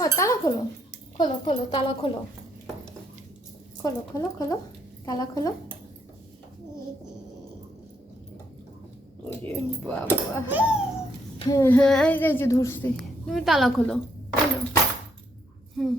ও তালা খোলো। খোলো খোলো, তালা খোলো। খোলো খোলো খোলো, তালা খোলো। বাবা। হ্যাঁ হ্যাঁ এই যে ধরছি। তুমি তালা খোলো খোলো। হুম।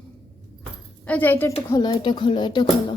এই যে, এটা একটু খোলো, এটা খোলো এটা খোলো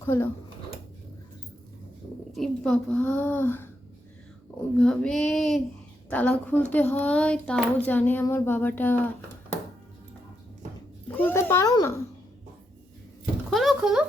খোলো। বাবা। ওইভাবে তালা খুলতে হয়, তাও জানে আমার বাবাটা। খুলতে পারো না? খোলো খোলো।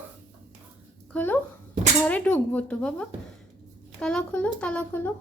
খোলো। ঘরে ঢুকবো তো, বাবা। তালা খোলো তালা খোলো।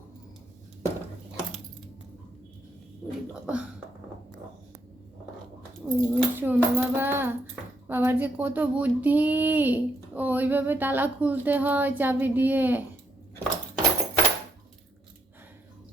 বাবা। শোনো বাবা, বাবার যে কত বুদ্ধি। ও ওইভাবে তালা খুলতে হয় চাবি দিয়ে।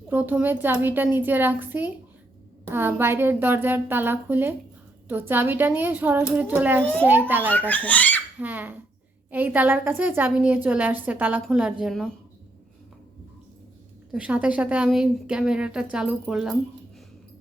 প্রথমে চাবিটা নিচে রাখছি বাইরের দরজার তালা খুলে। তো চাবিটা নিয়ে সরাসরি চলে আসছে এই তালার কাছে। হ্যাঁ এই তালার কাছে চাবি নিয়ে চলে আসছে তালা খোলার জন্য। তো সাথে সাথে আমি ক্যামেরাটা চালু করলাম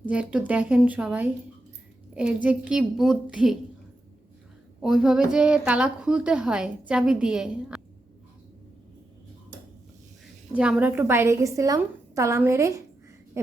যে একটু দেখেন সবাই, এর যে কি বুদ্ধি। ওইভাবে যে তালা খুলতে হয় চাবি দিয়ে। যে আমরা একটু বাইরে গেছিলাম তালা মেরে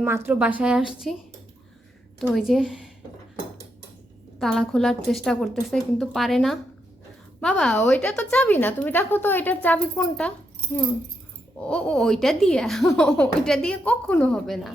মাত্র বাসায় আসছি। তো ওই যে তালা খোলার চেষ্টা করতেছে, কিন্তু পারে না। বাবা, ওইটা তো চাবি না, তুমি দেখো তো এটার চাবি কোনটা। হুম, ও ওইটা দিয়ে ওইটা দিয়ে কখনো হবে না।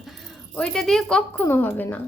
ওইটা দিয়ে কখনো হবে না।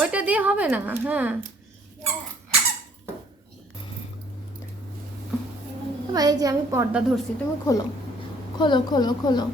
ওইটা দিয়ে হবে না হ্যাঁ। এই যে আমি পর্দা ধরছি, তুমি খোলো। খোলো খোলো খোলো।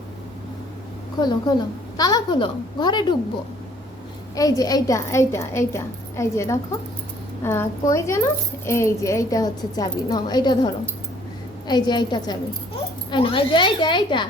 খোলো খোলো। তালা খোলো, ঘরে ঢুকবো। এই যে এইটা এইটা এইটা, এই যে দেখো। কই যেন? এই যে এইটা হচ্ছে চাবি। নাও, এইটা ধরো। এই যে এইটা চাবি। এই এই যে এইটা এইটা।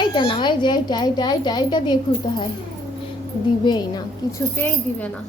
এইটা নাও, এই যে এইটা এইটা এইটা এইটা দিয়ে খুলতে হয়। দিবেই না, কিছুতেই দিবে না।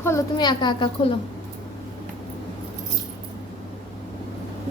খোলো, তুমি একা একা খোলো।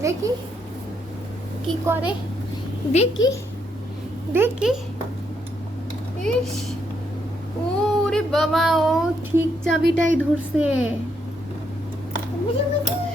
দেখি, কি করে? দেখি দেখি। ইস। ওরে বাবা, ও ঠিক চাবিটাই ধরছে।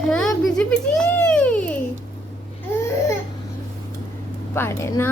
হ্যাঁ বিজি বিজি। পারে না।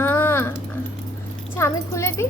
আচ্ছা আমি খুলে দিই।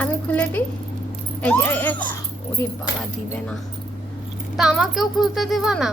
আমি খুলে দিই। ওরে বাবা, দিবে না। তা আমাকেও খুলতে দেবা না?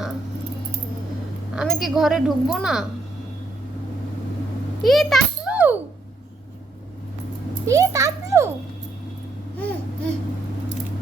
আমি কি ঘরে ঢুকবো না? কি তাকলু কি তাকলু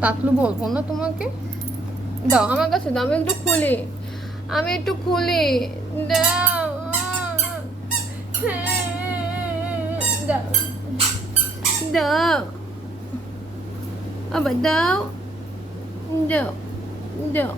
তাকলু বলব না তোমাকে? দাও, আমার কাছে দাও, আমি একটু খুলি। আমি একটু খুলি। দাও দাও আবার দাও দাও দাও।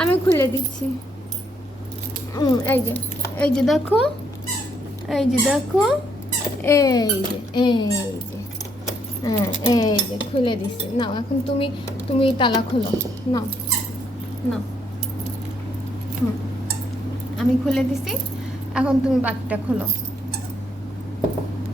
আমি খুলে দিচ্ছি। এই যে এই যে দেখো, এই যে দেখো। এই এই হ্যাঁ এই খুলে দিছি নাও এখন তুমি তুমি তালা খোলো নাও নাও হুম আমি খুলে দিছি এখন তুমি বাকিটা খোলো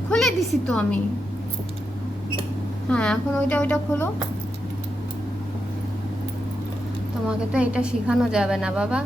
খুলে দিছি তো আমি হ্যাঁ এখন ওইটা ওইটা খোলো তোমাকে তো এটা শেখানো যাবে না বাবা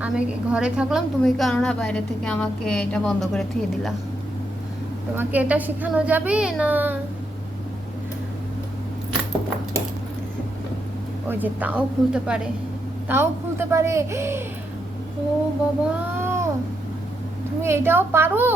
আমি ঘরে থাকলাম তুমি কেননা বাইরে থেকে আমাকে এটা বন্ধ করে থিয়ে দিলা তোমাকে এটা শেখানো যাবে না? ওই যে তাও খুলতে পারে, তাও খুলতে পারে। ও বাবা, তুমি এটাও পারো?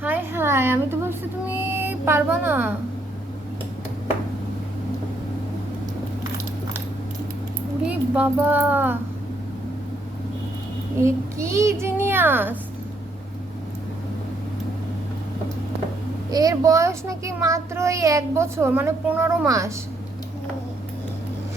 হায় হায় আমি তো ভাবছি তুমি পারবা না। বাবা, এ কি জিনিয়াস? এর বয়স নাকি মাত্র এই এক বছর মানে পনেরো মাস।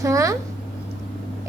হ্যাঁ?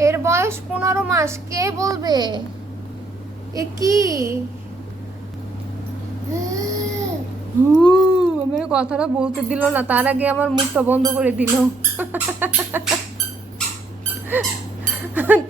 এর বয়স পনেরো মাস, কে বলবে? এ কি? আমার কথাটা বলতে দিল না, তার আগে আমার মুখটা বন্ধ করে দিল।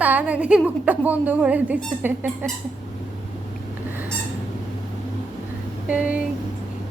তার আগেই মুখটা বন্ধ করে দিচ্ছে এই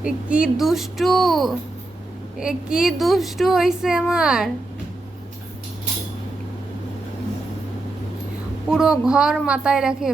এ কি দুষ্টু? এ কি দুষ্টু হইছে আমার? পুরো ঘর মাথায় রাখে।